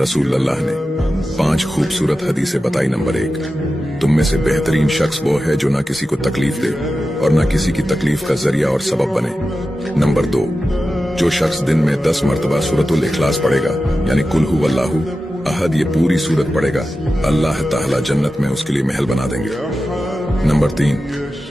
रसूल अल्लाह ने पाँच खूबसूरत हदीसें बताई, नंबर एक, तुम में से बेहतरीन शख्स वो है जो ना किसी को तकलीफ़ दे और ना किसी की तकलीफ़ का ज़रिया और सबब बने। नंबर दो, जो शख्स दिन में दस मरतबा सूरतुल इखलास पढ़ेगा, यानी कुल अल्लाहू अहद, ये पूरी सूरत पढ़ेगा, अल्लाह ताला जन्नत में उसके लिए महल बना देंगे। नंबर तीन,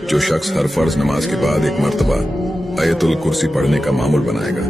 जो शख्स हर फ़र्ज़ नमाज़ के बाद एक मरतबा अयतुल कुर्सी पढ़ने का मामूल बनाएगा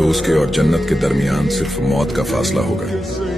तो उसके और जन्नत के दरमियान सिर्फ़ मौत का फासला होगा।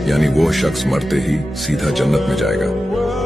यानी वो शख्स मरते ही सीधा जन्नत में जाएगा।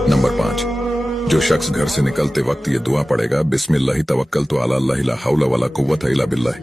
नंबर पाँच, जो शख्स घर से निकलते वक्त ये दुआ पड़ेगा बिस्मिल्लाह तवक्कल तो अल्लाह हौला वाला कुव्वत बिल्लाह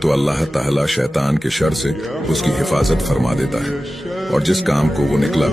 तो अल्लाह ताला शैतान के शर से उसकी हिफाजत फरमा देता है। और जिस काम को वो निकला,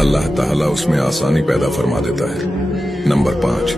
अल्लाह ताला उसमें आसानी पैदा फरमा देता है। नंबर पाँच,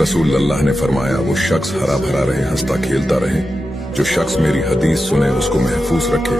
रसूल अल्लाह ने फरमाया, वो शख्स हरा भरा रहे, हंसता खेलता रहे जो शख्स मेरी हदीस सुने उसको महफूज रखे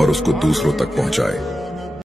और उसको दूसरों तक पहुँचाए।